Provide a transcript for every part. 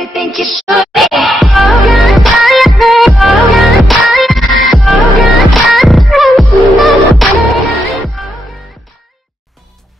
really think you should.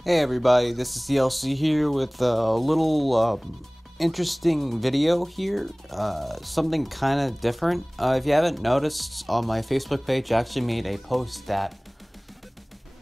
Hey everybody, this is the LC here with a little um, interesting video here. Uh, something kind of different. Uh, if you haven't noticed, on my Facebook page, I actually made a post that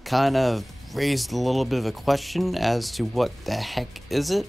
kind of raised a little bit of a question as to what the heck is it.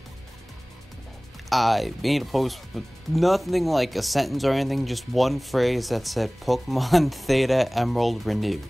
I made a post with nothing like a sentence or anything, just one phrase that said Pokemon Theta Emerald Renew.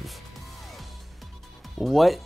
What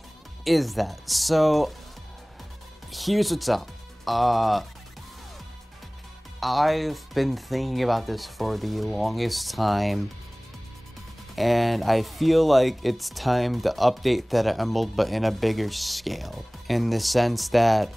is that? So here's what's up. Uh I've been thinking about this for the longest time and I feel like it's time to update that Emerald but in a bigger scale in the sense that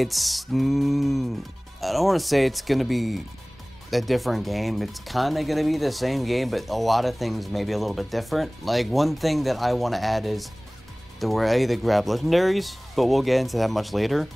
it's mm, I don't want to say it's to be a different game. It's kind of to be the same game, but a lot of things maybe a little bit different. Like one thing that I want to add is the way to grab legendaries, but we'll get into that much later.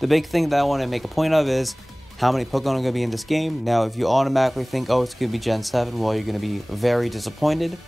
The big thing that I want to make a point of is how many Pokemon are going to be in this game. Now, if you automatically think, oh, it's going to be Gen 7, well, you're going to be very disappointed.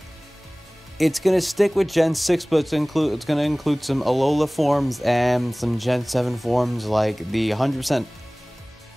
It's going to stick with Gen 6, but it's, it's going to include some Alola forms and some Gen 7 forms like the 100%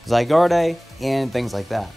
Zygarde, and things like that.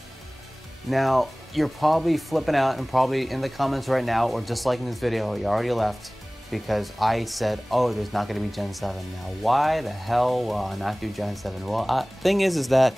Now, you're probably flipping out and probably in the comments right now or just liking this video, you already left because I said, oh, there's not going to be Gen 7. Now, why the hell will I not do Gen 7? Well, uh, thing is, is that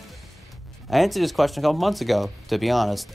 I answered this question a couple months ago, to be honest.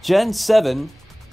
Gen 7,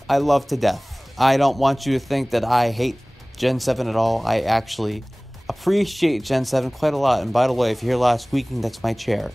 I love to death. I don't want you to think that I hate Gen 7 at all. I actually appreciate Gen 7 quite a lot. And by the way, if you're here last week, that's my chair.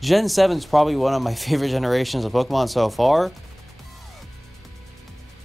Gen 7 is probably one of my favorite generations of Pokemon so far.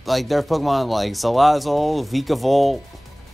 Like, their Pokemon like Salazzle, Vikavolt,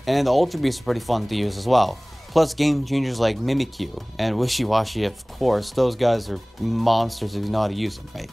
and the Ultra Beasts are pretty fun to use as well. Plus, game changers like Mimikyu and Wishiwashi, of course. Those guys are monsters if you know how to use them right.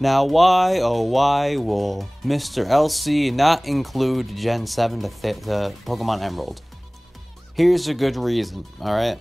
Now, why, oh why, will Mr. LC not include Gen 7 to the Pokemon Emerald? Here's a good reason, alright?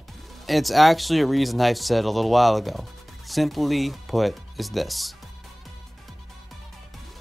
It's actually a reason I've said a little while ago. Simply put, is this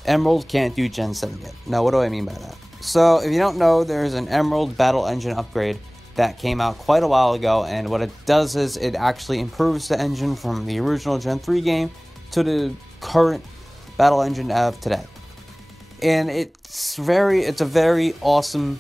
Emerald can't do Gen 7 yet. Now, what do I mean by that? So, if you don't know, there's an Emerald Battle Engine upgrade that came out quite a while ago, and what it does is it actually improves the engine from the original Gen 3 game to the current battle engine of today. And it's very it's a very awesome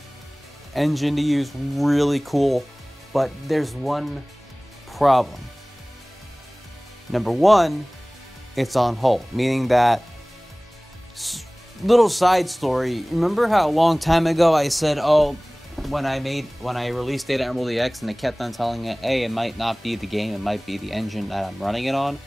engine to use, really cool, but there's one problem. Number 1, it's on hold, meaning that little side story. Remember how a long time ago I said, "Oh, when I made when I released Theta Emerald EX and I kept on telling it, hey, it might not be the game, it might be the engine that I'm running it on."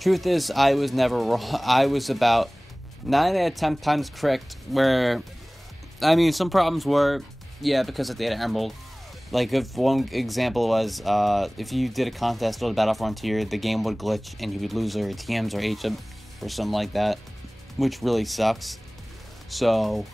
Truth is, I was never wrong. I was about 9 out of 10 times correct, where, I mean, some problems were, yeah, because of Theta Emerald. Like, if one example was, uh, if you did a contest with Battle Frontier, the game would glitch and you would lose your TMs or HM or something like that, which really sucks. So,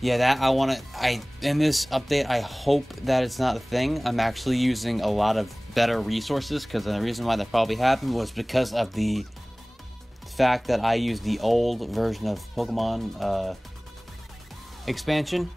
yeah, that I want to. I in this update, I hope that it's not a thing. I'm actually using a lot of better resources because the reason why that probably happened was because of the fact that I used the old version of Pokemon uh, expansion,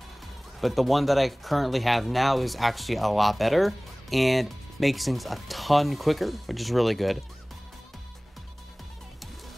but the one that I currently have now is actually a lot better and makes things a ton quicker, which is really good.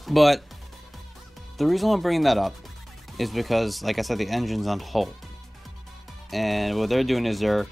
But the reason I'm bringing that up is because, like I said, the engine's on hold. And what they're doing is they're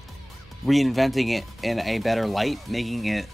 reinventing it in a better light, making it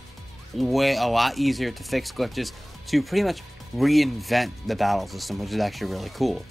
way a lot easier to fix glitches, to pretty much reinvent the battle system, which is actually really cool.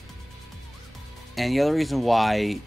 And the other reason why,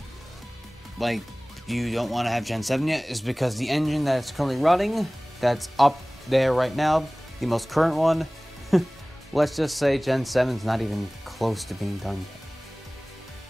like, you don't want to have Gen 7 yet is because the engine that's currently running, that's up there right now, the most current one, let's just say Gen 7 is not even close to being done yet.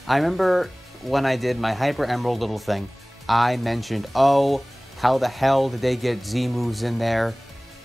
I remember when I did my Hyper Emerald little thing, I mentioned, oh, how the hell did they get Z moves in there?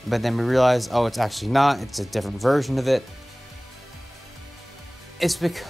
But then we realized, oh, it's actually not. It's a different version of it. It's because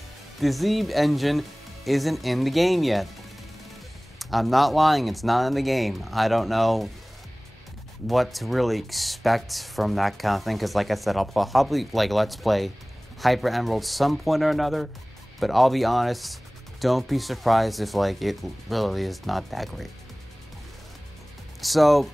the Z engine isn't in the game yet. I'm not lying, it's not in the game. I don't know what to really expect from that kind of thing because like I said, I'll probably like let's play Hyper Emerald some point or another, but I'll be honest, don't be surprised if like it really is not that great. So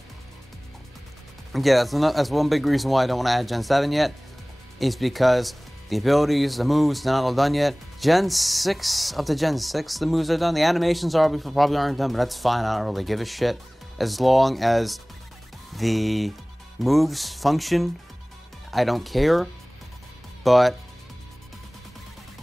yeah, that's, another, that's one big reason why I don't want to add Gen 7 yet, is because the abilities, the moves, not all done yet. Gen 6, up to Gen 6, the moves are done. The animations are probably aren't done, but that's fine. I don't really give a shit. As long as the moves function, I don't care. But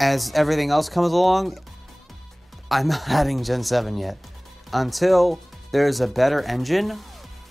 as everything else comes along, I'm not adding Gen 7 yet. Until there's a better engine,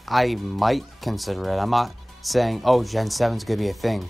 I might consider it. I'm not saying, oh, Gen 7 is going to be a thing.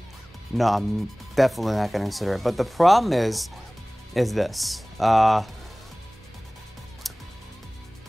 No, I'm definitely not going to consider it. But the problem is, is this. Uh,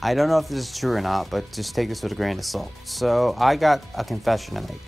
I don't know if this is true or not, but just take this with a grain of salt. So I got a confession to make.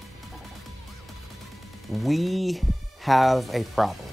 We have a problem.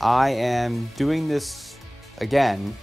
I am doing this again,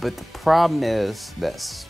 but the problem is this.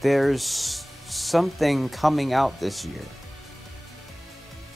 There's something coming out this year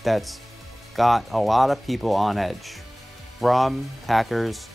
that's got a lot of people on edge. ROM hackers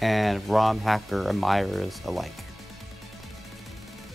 and ROM hacker admirers alike.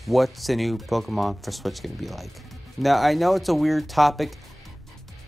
What's the new Pokemon for Switch going to be like? Now, I know it's a weird topic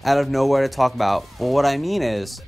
out of nowhere to talk about, but what I mean is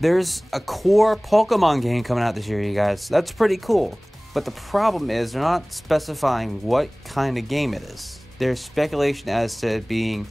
there's a core Pokemon game coming out this year, you guys. That's pretty cool. But the problem is they're not specifying what kind of game it is. There's speculation as to it being,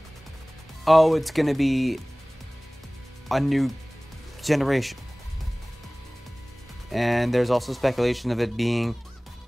oh, it's going to be a new generation. And there's also speculation of it being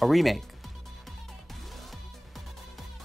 a remake.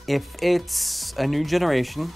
If it's a new generation,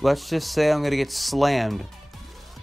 let's just say I'm going to get slammed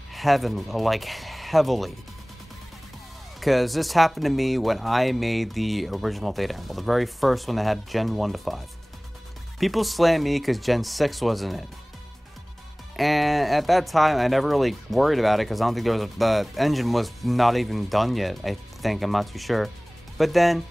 heaven like heavily because this happened to me when I made the original Theta Emerald, the very first one that had Gen 1 to 5. People slammed me because Gen 6 wasn't it. And at that time, I never really worried about it because I don't think there was a, the engine was not even done yet. I think I'm not too sure. But then,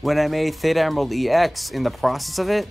when I made Theta Emerald EX, in the process of it,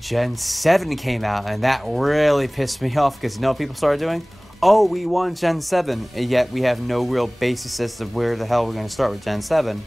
Gen 7 came out, and that really pissed me off because you know people started doing? Oh, we won Gen 7, and yet we have no real basis as to where the hell we're going to start with Gen 7.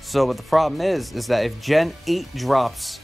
So what the problem is, is that if Gen 8 drops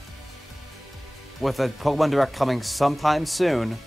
with a Pokemon Direct coming sometime soon,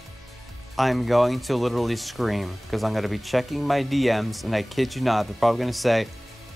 I'm going to literally scream because I'm going to be checking my DMs, and I kid you not, they're probably going to say,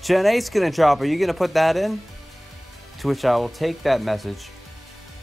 Gen 8's going to drop, are you going to put that in? To which I will take that message,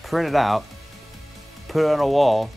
print it out, put it on a wall,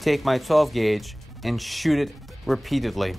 take my 12 gauge, and shoot it repeatedly.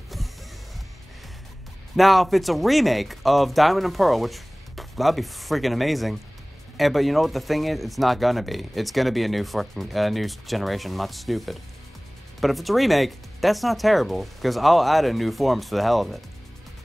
now, if it's a remake of Diamond and Pearl, which that'd be freaking amazing. And, eh, but you know what the thing is? It's not gonna be. It's gonna be a new freaking uh, new generation. I'm not stupid. But if it's a remake, that's not terrible because I'll add in new forms for the hell of it.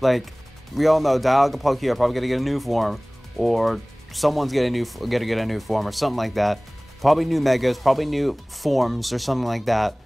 Like we all know, Dialga Palkia are probably gonna get a new form, or someone's getting a new gonna get a new form, or something like that. Probably new megas, probably new forms, or something like that.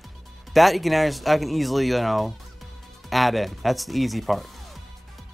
That you can I can easily you know add in. That's the easy part.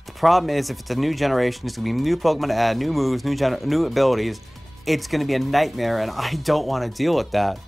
The problem is if it's a new generation, it's gonna be new Pokemon to add, new moves, new new abilities. It's gonna be a nightmare, and I don't want to deal with that.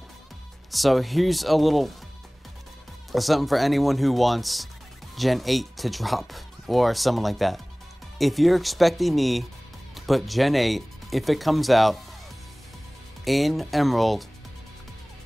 So here's a little something for anyone who wants Gen 8 to drop or someone like that. If you're expecting me to put Gen 8, if it comes out in Emerald,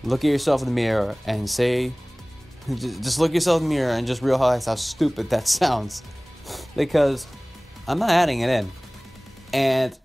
look at yourself in the mirror and say just look yourself in the mirror and just realize how stupid that sounds. because I'm not adding it in. And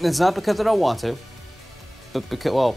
it's not because I don't want to, but because, well,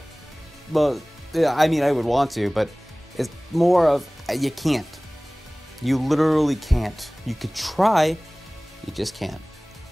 well, I mean, I would want to, but it's more of uh, you can't. You literally can't. You could try, you just can't.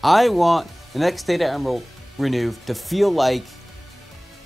I want the next Theta Emerald Renewed to feel like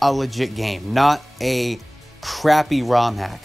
a legit game, not a crappy ROM hack.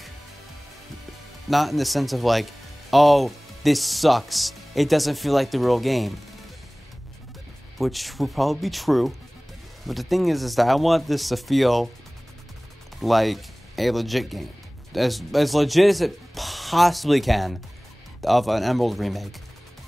Not in the sense of like, oh, this sucks. It doesn't feel like the real game. Which would probably be true. But the thing is, is that I want this to feel like a legit game. As, as legit as it possibly can. of an Emerald remake.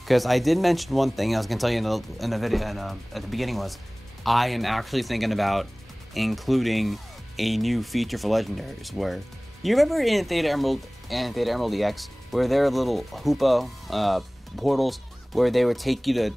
Because I did mention one thing I was gonna tell you in the, in a video in a, um, at the beginning was, I am actually thinking about including a new feature for legendaries where you remember in Theta Emerald and Theta Emerald EX where there are little Hoopa uh, portals where they would take you to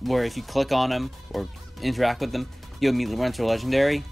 where if you click on them or interact with them, you'll meet a legendary.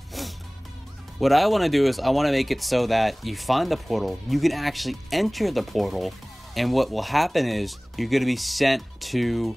What I want to do is I want to make it so that you find the portal, you can actually enter the portal, and what will happen is you're going to be sent to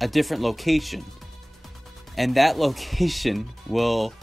a different location. And that location will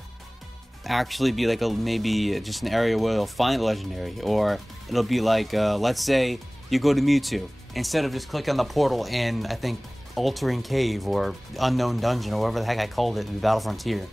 actually be like a maybe just an area where you'll find a legendary or it'll be like uh, let's say you go to Mewtwo instead of just click on the portal in I think altering cave or unknown dungeon or whatever the heck I called it in Battle Frontier.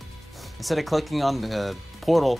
Instead of clicking on the portal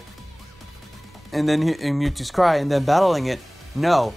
and then in Mewtwo's Cry and then battling it no.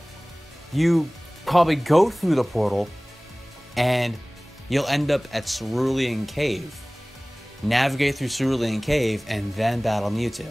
You probably go through the portal and you'll end up at Cerulean Cave navigate through Cerulean Cave, and then battle Mewtwo.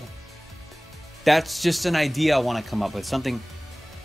That's just an idea I want to come up with, something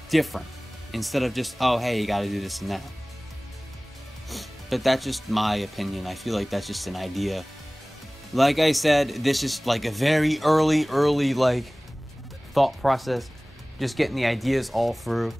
different, instead of just, oh, hey, you got to do this and that. But that's just my opinion. I feel like that's just an idea. Like I said, this is like a very early, early, like, thought process. Just getting the ideas all through.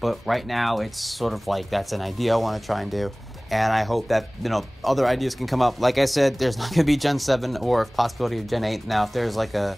But right now, it's sort of like that's an idea I want to try and do and I hope that you know other ideas can come up. Like I said, there's not to be Gen 7 or a possibility of Gen 8. Now, if there's like a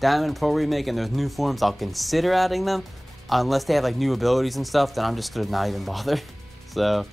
Diamond Pearl remake and there's new forms, I'll consider adding them. Unless they have like new abilities and stuff, then I'm just gonna not even bother. so,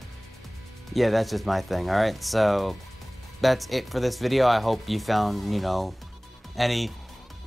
yeah, that's just my thing. All right, so that's it for this video. I hope you found you know any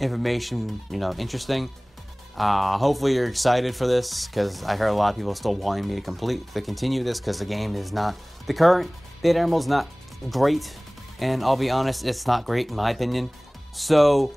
information you know interesting. Uh, hopefully you're excited for this because I heard a lot of people still wanting me to complete to continue this because the game is not the current Emerald is not great, and I'll be honest, it's not great in my opinion. So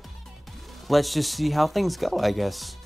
let's just see how things go, I guess.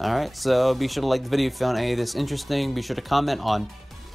Alright, so be sure to like the video if you found any of this interesting. Be sure to comment on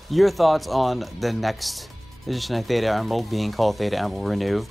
your thoughts on the next edition of Theta Emerald being called Theta Emerald Renew.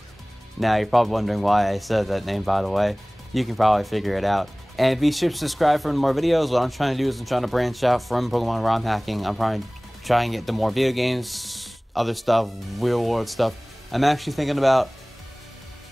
Now, you're probably wondering why I said that name, by the way. You can probably figure it out. And be sure to subscribe for more videos. What I'm trying to do is I'm trying to branch out from Pokemon ROM hacking. I'm probably trying to get the more video games, other stuff, real world stuff. I'm actually thinking about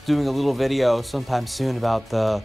doing a little video sometime soon about the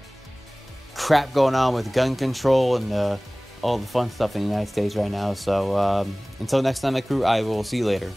crap going on with gun control and uh, all the fun stuff in the United States right now. So um, until next time, my crew, I will see you later.